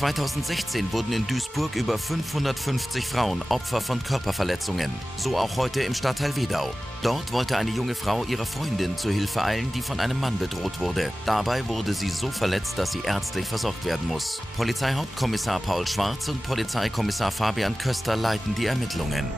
2016 wurden in Duisburg über 550 Frauen Opfer von Körperverletzungen. So auch heute im Stadtteil Wedau. Dort wollte eine junge Frau ihrer Freundin zu Hilfe eilen, die von einem Mann bedroht wurde. Dabei wurde sie so verletzt, dass sie ärztlich versorgt werden muss. Polizeihauptkommissar Paul Schwarz und Polizeikommissar Fabian Köster leiten die Ermittlungen.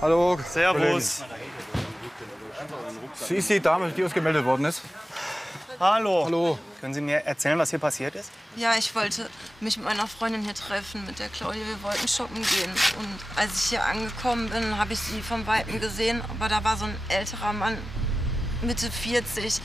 Hallo. Servus. Sie ist die Dame, die uns gemeldet worden ist. Hallo. Hallo. Können Sie mir erzählen, was hier passiert ist? Ja, ich wollte mich mit meiner Freundin hier treffen, mit der Claudia. Wir wollten shoppen gehen. Und als ich hier angekommen bin, habe ich sie vom Weiten gesehen. Aber da war so ein älterer Mann, Mitte 40,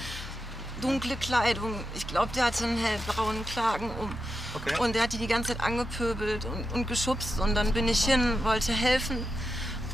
dunkle Kleidung. Ich glaube, der hatte einen hellbraunen Kragen um. Okay. Und der hat die die ganze Zeit angepöbelt und, und geschubst. Und dann bin ich hin, wollte helfen.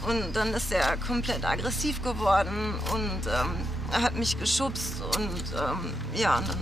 Und dann ist er komplett aggressiv geworden und ähm, er hat mich geschubst. Und ähm, ja, dann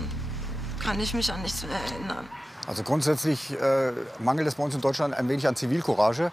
kann ich mich an nichts mehr erinnern. Also grundsätzlich äh, mangelt es bei uns in Deutschland ein wenig an Zivilcourage.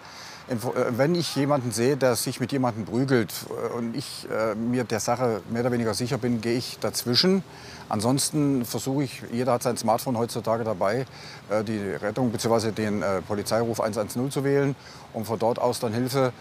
Äh, Wenn ich jemanden sehe, der sich mit jemandem prügelt äh, und ich äh, mir der Sache mehr oder weniger sicher bin, gehe ich dazwischen. Ansonsten versuche ich, jeder hat sein Smartphone heutzutage dabei, äh, die Rettung bzw. den äh, Polizeiruf 110 zu wählen, um von dort aus dann Hilfe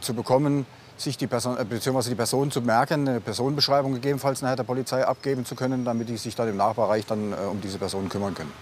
zu bekommen, sich die Person äh, bzw. die Person zu merken, eine Personenbeschreibung gegebenenfalls nachher der Polizei abgeben zu können, damit die sich dann im Nachbereich dann äh, um diese Person kümmern können.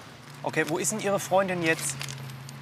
Okay, wo ist denn Ihre Freundin jetzt?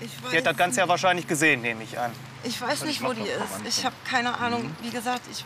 Ich Die hat das Ganze ja wahrscheinlich gesehen, nehme ich an. ich weiß nicht, wo die ist. Ich habe keine Ahnung. Wie gesagt, ich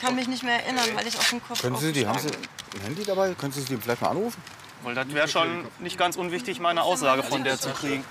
kann mich nicht mehr erinnern, weil ich auf dem Kopf Können Sie die, haben Sie ein Handy dabei? Können Sie sie vielleicht mal anrufen? Weil das wäre schon nicht ganz unwichtig, meine Aussage von der zu kriegen.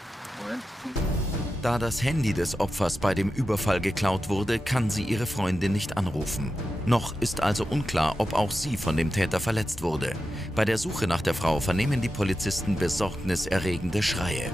Da das Handy des Opfers bei dem Überfall geklaut wurde, kann sie ihre Freundin nicht anrufen. Noch ist also unklar, ob auch sie von dem Täter verletzt wurde. Bei der Suche nach der Frau vernehmen die Polizisten besorgniserregende Schreie.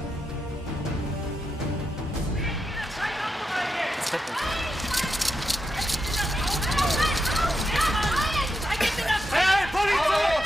Hey, Polizei!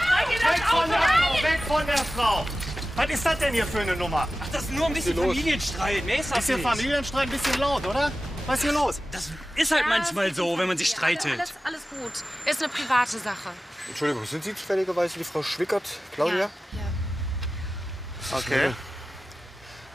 Weg von der Frau! Was ist das denn hier für eine Nummer? Ach, das ist nur ein bisschen Familienstreit. Mehr ist das Bisschen nicht. Familienstreit, ein bisschen laut, oder? Was ist hier los? Das ist halt manchmal so, wenn man sich streitet. Alles, alles gut. Ist eine private Sache. Entschuldigung, sind Sie zufälligerweise die Frau Schwickert, Claudia? Ja. Okay.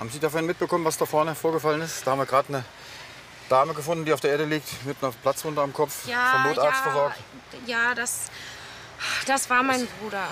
Haben Sie davon mitbekommen, was da vorne vorgefallen ist? Da haben wir gerade eine Dame gefunden, die auf der Erde liegt, mit einer Platzwunde am Kopf, Ja, vom Notarzt ja, versorgt. Ja, das, das war mein Bruder.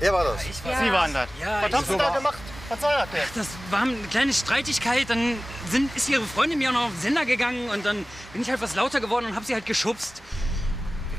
Er war das. Ja. Sie waren das. Ja, Was haben Sie da gemacht? Was soll das denn? Das war eine kleine Streitigkeit. Dann sind, ist ihre Freundin mir auch noch auf den Sender gegangen und dann bin ich halt was lauter geworden und habe sie halt geschubst.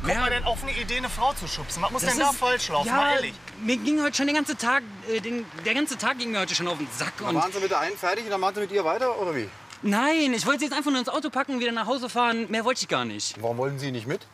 Wie kommt man denn auf eine Idee, eine Frau zu schubsen? Was muss Das denn da ist- falsch laufen? Ja, Mal ehrlich. mir ging heute schon den ganzen Tag, äh, den, der ganze Tag ging mir heute schon auf den Sack. Da Und waren Sie mit der einen fertig und dann waren Sie mit ihr weiter, oder wie? nein, ich wollte sie jetzt einfach nur ins Auto packen und wieder nach Hause fahren. Mehr wollte ich gar nicht. Warum wollten Sie nicht mit?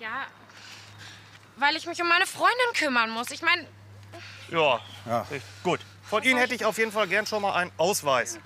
Ja, weil ich mich um meine Freundin kümmern muss. Ich meine, Ja. Ja. Gut. Von Ihnen hätte ich auf jeden Fall gern schon mal einen Ausweis.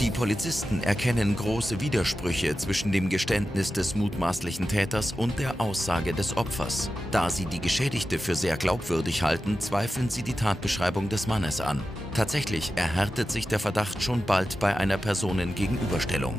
Die Polizisten erkennen große Widersprüche zwischen dem Geständnis des mutmaßlichen Täters und der Aussage des Opfers. Da sie die Geschädigte für sehr glaubwürdig halten, zweifeln sie die Tatbeschreibung des Mannes an. Tatsächlich erhärtet sich der Verdacht schon bald bei einer Personengegenüberstellung.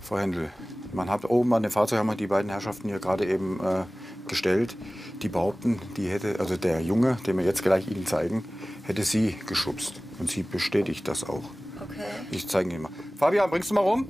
Frau Händel, man hat oben an dem Fahrzeug haben wir die beiden Herrschaften hier gerade eben äh, gestellt. Die behaupten, die hätte, also der Junge, den wir jetzt gleich Ihnen zeigen, hätte sie geschubst. Und sie bestätigt das auch. Okay. Ich zeige Ihnen mal. Fabian, bringst du mal rum?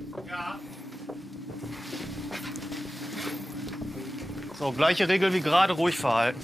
So, gleiche Regel wie gerade, ruhig verhalten.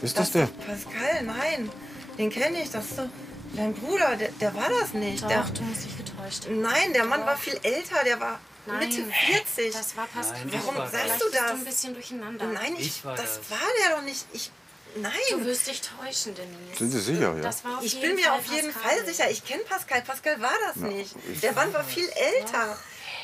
Ist das der? Pascal, nein. Den kenne ich. Das ist doch dein Bruder. Der, der war das nicht. Der, doch, du musst dich getäuscht. nein, der Mann war viel älter. Der war Nein, Mitte 40. Das war Pascal. Warum sagst du das? du ein bisschen durcheinander. Nein, ich, Ich war das das. war der doch nicht. Ich, nein. Du wirst dich täuschen, Denise. Sind Sie sicher, ja? Das war auf Ich jeden bin mir Fall auf jeden Pascal. Fall sicher. Ich kenne Pascal. Pascal war das nicht. Der Mann war viel älter.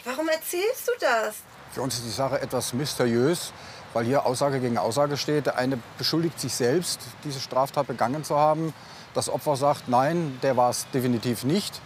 Warum erzählst du das? Für uns ist die Sache etwas mysteriös, weil hier Aussage gegen Aussage steht. Der eine beschuldigt sich selbst, diese Straftat begangen zu haben. Das Opfer sagt, nein, der war es definitiv nicht.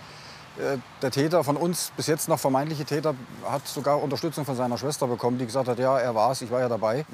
Äh, Der Täter von uns, bis jetzt noch vermeintliche Täter, hat sogar Unterstützung von seiner Schwester bekommen, die gesagt hat, ja, er war es, ich war ja dabei.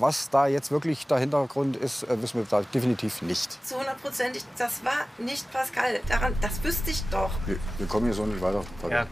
Was da jetzt wirklich der Hintergrund ist, äh, wissen wir da definitiv nicht. Zu hundertprozentig, das war nicht Pascal. Daran, das wüsste ich doch. Wir, wir kommen hier so nicht weiter. Ja.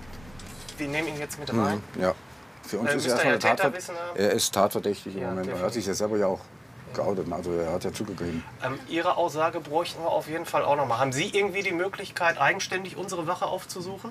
Wir nehmen ihn jetzt mit rein. Mhm, ja. Für uns Äh, ist müsste erstmal der Täter Tatverd? Er ist tatverdächtig im Ja, Moment. Er hat sich ja selber ja auch geoutet. Also er hat ja zugegeben. Ähm, Ihre Aussage bräuchten wir auf jeden Fall auch noch mal. Haben Sie irgendwie die Möglichkeit, eigenständig unsere Wache aufzusuchen?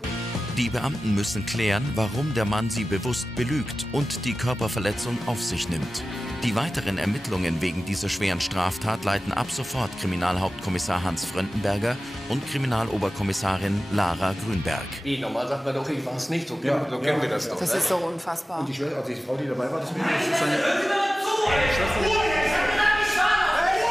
Die Beamten müssen klären, warum der Mann sie bewusst belügt und die Körperverletzung auf sich nimmt. Die weiteren Ermittlungen wegen dieser schweren Straftat leiten ab sofort Kriminalhauptkommissar Hans Fröndenberger und Kriminaloberkommissarin Lara Grünberg. Wie, normal sagt man doch, ich war es nicht. So, kennen, so kennen wir das doch. Das ne? ist doch unfassbar. Die, Schwester, also die Frau, die dabei war, das Mädchen, das ist seine...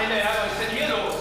Meine Herren, was ist denn hier los?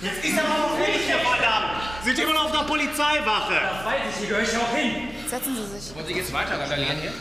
Jetzt ist aber auch fertig hier, verdammt! Sind immer noch auf der Polizeiwache! Das weiß ich, hier gehöre ich auch hin. Setzen Sie sich. Wollen Sie jetzt weiter randalieren hier?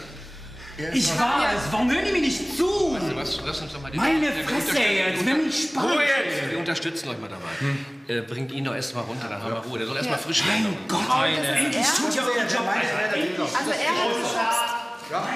Ich war es. Warum hören die mir nicht zu? Was, lass uns doch mal die Meine Wir Fresse, jetzt wäre mich. Ruhe jetzt! Wir unterstützen euch mal dabei. Äh, bringt ihn doch erst mal runter, dann haben wir Ruhe. Der soll erst mal frisch werden. Mein Gott, endlich tut ja euer Job, Alter. Also er hat geschubst. Ja,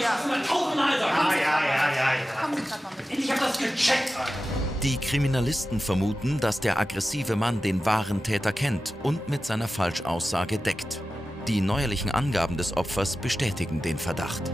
ja, ja, ja, ja. Kommen Sie gerade mal mit. Ich hab das gecheckt. Die Kriminalisten vermuten, dass der aggressive Mann den wahren Täter kennt und mit seiner Falschaussage deckt. Die neuerlichen Angaben des Opfers bestätigen den Verdacht.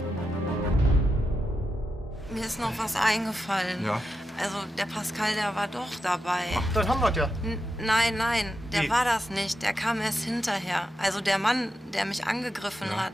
Mir ist noch was eingefallen. Ja. Also der Pascal, der war doch dabei. Dann haben wir es ja. N nein, nein, der Wie? war das nicht. Der kam erst hinterher. Also der Mann, der mich angegriffen hat,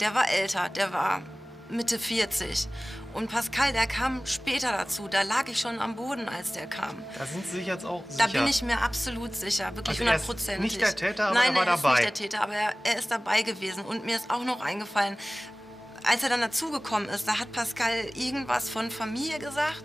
der war älter, der war Mitte 40. Und Pascal, der kam später dazu. Da lag ich schon am Boden, als der kam. Da sind Sie sich jetzt auch Da sicher. bin ich mir absolut sicher, wirklich Also er hundertprozentig. nicht der Täter, aber Nein, er war er ist dabei. nicht der Täter, aber er, er ist dabei gewesen. Und mir ist auch noch eingefallen, als er dann dazugekommen ist, da hat Pascal irgendwas von Familie gesagt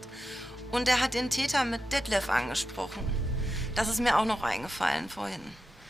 und er hat den Täter mit Detlef angesprochen. Das ist mir auch noch eingefallen vorhin.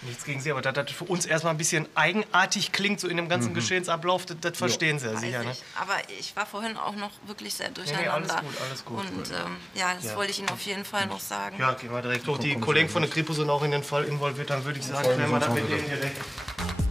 Nichts gegen Sie, aber dass das für uns erstmal ein bisschen eigenartig klingt, so in dem ganzen Geschehensablauf, das, das verstehen Sie ja sicher, ne? ich. Aber ich war vorhin auch noch wirklich sehr nee, durcheinander. alles gut, alles gut. Und ähm, ja, das Ja. wollte ich Ihnen auf jeden Fall noch sagen. Ja, gehen wir direkt hoch. Die Kollegen von der Kripo sind auch in den Fall involviert, dann würde ich sagen, klären wir das mit denen direkt.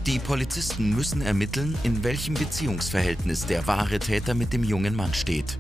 Die Polizisten müssen ermitteln, in welchem Beziehungsverhältnis der wahre Täter mit dem jungen Mann steht.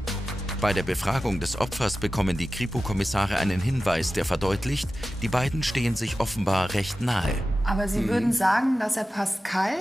Bei der Befragung des Opfers bekommen die Kripo-Kommissare einen Hinweis, der verdeutlicht, die beiden stehen sich offenbar recht nahe. Aber Mhm. Sie würden sagen, dass er Pascal,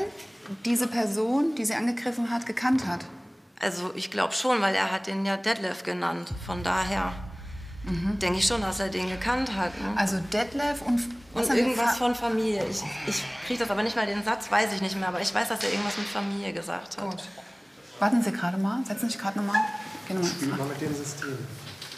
diese Person, die Sie angegriffen hat, gekannt hat? Also ich glaube schon, weil er hat den ja Detlef genannt. Von daher denke ich schon, dass er den gekannt hat. Ne? Also Detlef und... Und irgendwas von Familie. Ich, ich kriege das aber nicht mal, den Satz weiß ich nicht mehr, aber ich weiß, dass er irgendwas mit Familie gesagt hat. Gut. Warten Sie gerade mal, setzen Sie sich gerade nochmal. Wir mal. Mal mit dem System.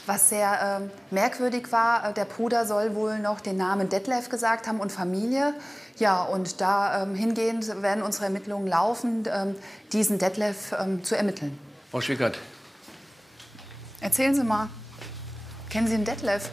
Was sehr ähm, merkwürdig war, äh, der Bruder soll wohl noch den Namen Detlef gesagt haben und Familie. Ja, und da ähm, hingehend werden unsere Ermittlungen laufen, ähm, diesen Detlef ähm, zu ermitteln. Frau Schwickert, Erzählen Sie mal. Kennen Sie den Detlef?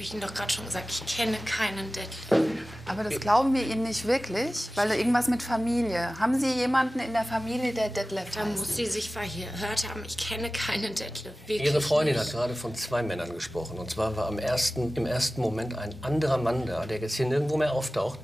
Habe ich Ihnen doch gerade schon gesagt. Ich kenne keinen Detlef. Aber das glauben wir Ihnen nicht wirklich, weil da irgendwas mit Familie. Haben Sie jemanden in der Familie, der Detlef Da heißt? muss sie sich verhört haben. Ich kenne keinen Detlef. Wirklich Ihre Freundin nicht. hat gerade von zwei Männern gesprochen. Und zwar war am ersten, im ersten Moment ein anderer Mann da, der jetzt hier nirgendwo mehr auftaucht.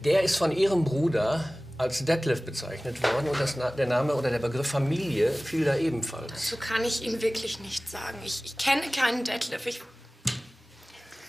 Der ist von Ihrem Bruder als Detlef bezeichnet worden und das, der Name oder der Begriff Familie fiel da ebenfalls. So kann ich Ihnen wirklich nicht sagen. Ich, ich kenne keinen Detlef. Ich,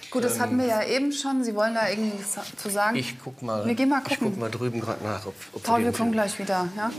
Gut, das hatten wir ja eben schon. Sie wollen da irgendwie zu sagen? Ich guck mal, Wir gehen mal ich gucken. guck mal drüben gerade nach, ob, ob Paul, wir kommen gleich wieder. Ja?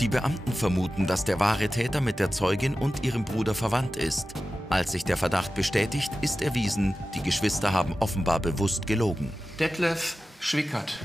Die Beamten vermuten, dass der wahre Täter mit der Zeugin und ihrem Bruder verwandt ist. Als sich der Verdacht bestätigt, ist erwiesen, die Geschwister haben offenbar bewusst gelogen. Detlef Schwickert.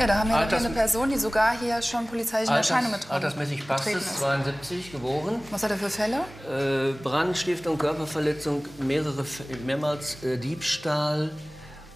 Ja, da haben wir Alters- eine Person, die sogar hier schon polizeiliche Erscheinung Alters, getroffen altersmäßig passt getreten es, ist. 72, geboren. Was hat er für Fälle? Äh, Brand, Stiftung, Körperverletzung, mehrere, mehrmals äh, Diebstahl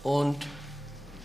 und...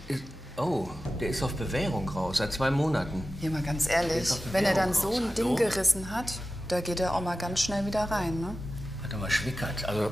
Ist, oh, der ist auf Bewährung raus, seit zwei Monaten. Hier mal ganz ehrlich, wenn er dann Bewährung so ein raus. Ding Hallo? gerissen hat, da geht er auch mal ganz schnell wieder rein. Ne? Warte mal, Schwickert. Also,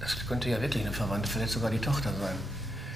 das könnte ja wirklich eine Verwandte, vielleicht sogar die Tochter sein.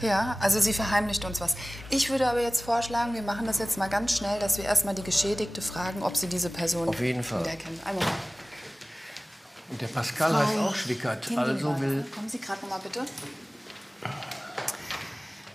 Ja, also sie verheimlicht uns was. Ich würde aber jetzt vorschlagen, wir machen das jetzt mal ganz schnell, dass wir erstmal die Geschädigte fragen, ob sie diese Person Auf jeden Fall. wiedererkennt. Einmal mal. Und der Pascal heißt auch Schwickert. Also will. Kommen Sie gerade noch mal bitte.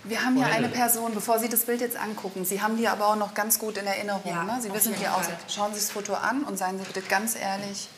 Wir haben hier eine Person, bevor Sie das Bild jetzt angucken, Sie haben die aber auch noch ganz gut in Erinnerung. Ja, ne? Sie wissen, Fall. aussieht. Schauen Sie das Foto an und seien Sie bitte ganz ehrlich.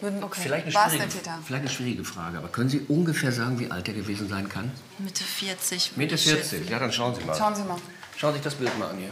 Würden, Vielleicht eine, War es der schwierige, Täter? vielleicht eine schwierige Frage, aber können Sie ungefähr sagen, wie alt er gewesen sein kann? Mitte 40. Mitte 40. Ja, dann schauen Sie mal. Schauen Sie mal. Schauen Sie sich das Bild mal an hier.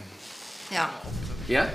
Ja. Ja?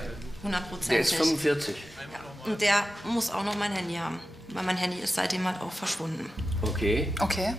Hundertprozentig. Der ist 45. Ja. Und der muss auch noch mein Handy haben. Weil mein Handy ist seitdem halt auch verschwunden. Okay. Okay.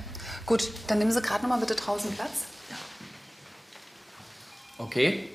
Gut, dann nehmen Sie gerade noch mal bitte draußen Platz. Okay.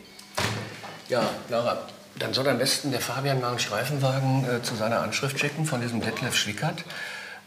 Ja, Laura, dann soll am besten der Fabian mal einen Streifenwagen äh, zu seiner Anschrift checken von diesem Detlef Schwickert.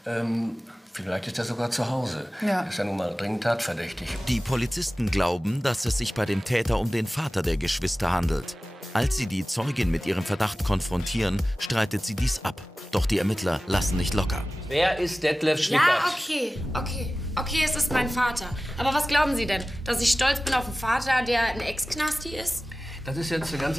Ähm, vielleicht ist er sogar zu Hause. Ja. Ist ja nun mal dringend tatverdächtig. Die Polizisten glauben, dass es sich bei dem Täter um den Vater der Geschwister handelt. Als sie die Zeugin mit ihrem Verdacht konfrontieren, streitet sie dies ab. Doch die Ermittler lassen nicht locker. Wer ist Detlef Schwickert? Ja, okay, okay. Okay, es ist mein Vater. Aber was glauben Sie denn? Dass ich stolz bin auf einen Vater, der ein Ex-Knasti ist? Das ist jetzt eine ganz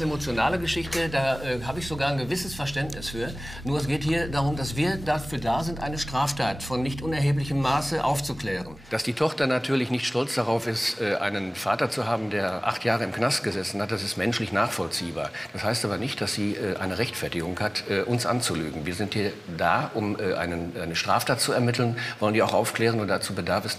emotionale Geschichte, da äh, habe ich sogar ein gewisses Verständnis für. Nur es geht hier darum, dass wir dafür da sind, eine Straftat von nicht unerheblichem Maße aufzuklären. Dass die Tochter natürlich nicht stolz darauf ist, äh, einen Vater zu haben, der acht Jahre im Knast gesessen hat, das ist menschlich nachvollziehbar. Das heißt aber nicht, dass sie äh, eine Rechtfertigung hat, äh, uns anzulügen. Wir sind hier da, um äh, einen, eine Straftat zu ermitteln, wollen die auch aufklären und dazu bedarf es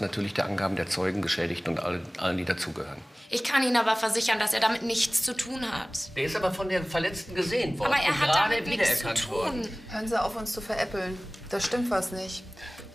natürlich der Angaben der Zeugen, Geschädigten und all, allen, die dazugehören. Ich kann Ihnen aber versichern, dass er damit nichts zu tun hat. Der ist aber von der Verletzten gesehen worden Aber er hat damit nichts zu wiedererkannt worden. tun. Hören Sie auf, uns zu veräppeln. Da stimmt was nicht.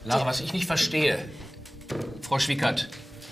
Lara, was ich nicht verstehe, Frau Schwickert,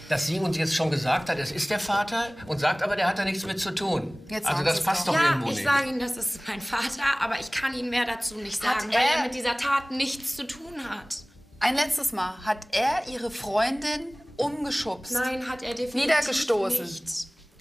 dass sie uns jetzt schon gesagt hat, es ist der Vater und sagt aber, der hat da nichts mit zu tun. Jetzt also das passt doch. doch Ja, irgendwo ich nicht. sage Ihnen, das ist mein Vater, aber ich kann Ihnen mehr dazu nicht Hat sagen, weil er- er mit dieser Tat nichts zu tun hat. Ein letztes Mal. Hat er Ihre Freundin umgeschubst? Nein, hat er definitiv Niedergestoßen? nicht.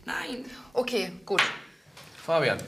Nein. Okay, gut. Fabian,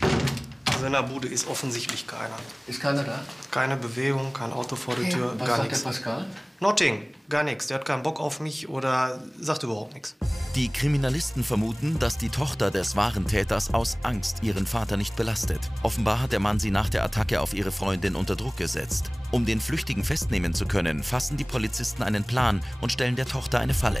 Also in der Bude ist offensichtlich keiner. ist keiner da? Keine Bewegung, kein Auto vor der Okay. Tür, Was gar sagt nichts. der Pascal? Nothing, gar nichts. Der hat keinen Bock auf mich oder sagt überhaupt nichts. Die Kriminalisten vermuten, dass die Tochter des wahren Täters aus Angst ihren Vater nicht belastet. Offenbar hat der Mann sie nach der Attacke auf ihre Freundin unter Druck gesetzt. Um den Flüchtigen festnehmen zu können, fassen die Polizisten einen Plan und stellen der Tochter eine Falle.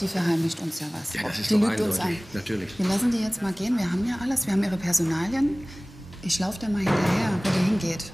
Die verheimlicht uns ja was. Ja, das ist die doch lügt uns an. eindeutig, natürlich. Wir lassen die jetzt mal gehen. Wir haben ja alles. Wir haben ihre Personalien. Ich laufe da mal hinterher, wo die hingeht.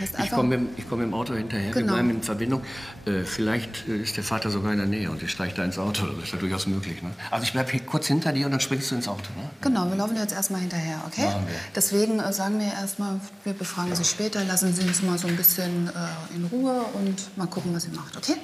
Das heißt Ich komme mit, komm mit dem Auto hinterher, Genau. wir bleiben in Verbindung. Äh, vielleicht äh, ist der Vater sogar in der Nähe und ich steige da ins Auto. Das ist ja durchaus möglich. Ne? Also ich bleibe hier kurz hinter dir und dann springst du ins Auto. Ne? genau, wir laufen jetzt erstmal hinterher, okay? Machen wir. Deswegen äh, sagen wir erstmal, wir befragen Sie später, lassen Sie uns mal so ein bisschen äh, in Ruhe und mal gucken, was sie macht, okay?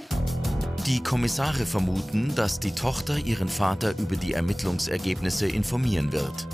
Die Kommissare vermuten, dass die Tochter ihren Vater über die Ermittlungsergebnisse informieren wird.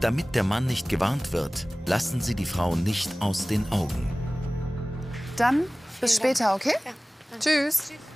Damit der Mann nicht gewarnt wird, lassen sie die Frau nicht aus den Augen. Dann bis später, okay? Tschüss. Ich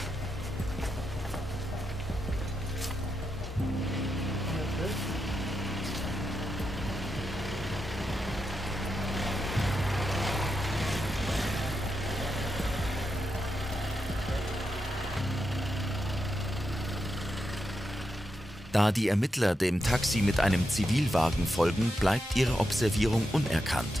Da die Ermittler dem Taxi mit einem Zivilwagen folgen, bleibt ihre Observierung unerkannt.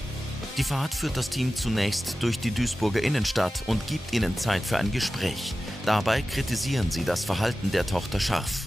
Die Fahrt führt das Team zunächst durch die Duisburger Innenstadt und gibt ihnen Zeit für ein Gespräch. Dabei kritisieren sie das Verhalten der Tochter scharf.